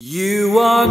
You are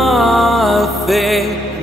nothing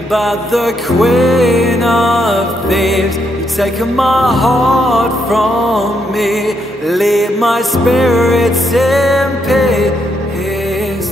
but the queen of thieves. You've taken my heart from me, leave my spirits in peace.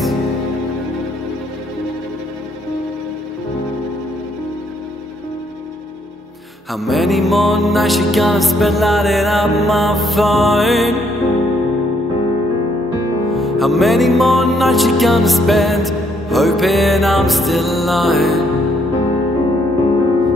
How many more nights you gonna spend lighting up my phone? How many more nights you gonna spend hoping I'm still alone?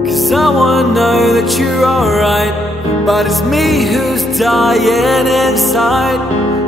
Cause I wanna know that you're alright, but it's me who's dying inside.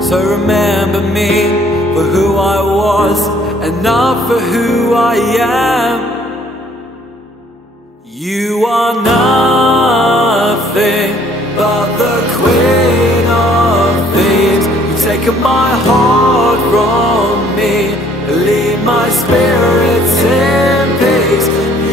So remember me for who I was and not for who I am. You are nothing my heart from me, leave my spirits in peace.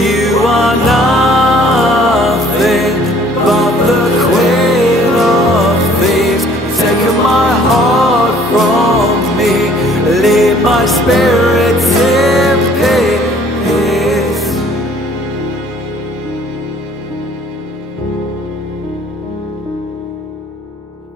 You are nothing but the queen of thieves. You've my heart from me, leave my spirits in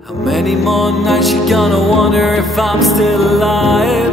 How many more nights you gonna wonder if I'm still alive?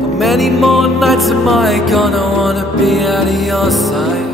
How many more nights am I gonna wanna be out of your sight?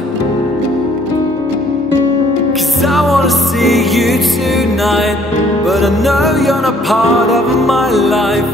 Cause I wanna see you tonight, but I know you're not part of my life.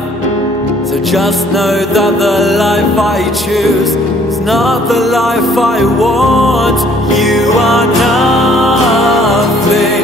So just know that the life I choose is not the life I want. You are nothing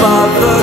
but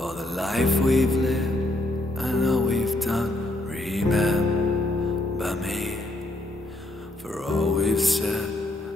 for the life we've lived and all we've done. Remember me for all we've said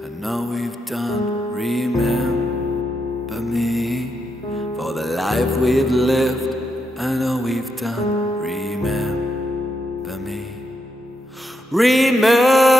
and all we've done. Remember me for the life we've lived and all we've done. Remember me. Remember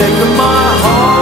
taken my heart.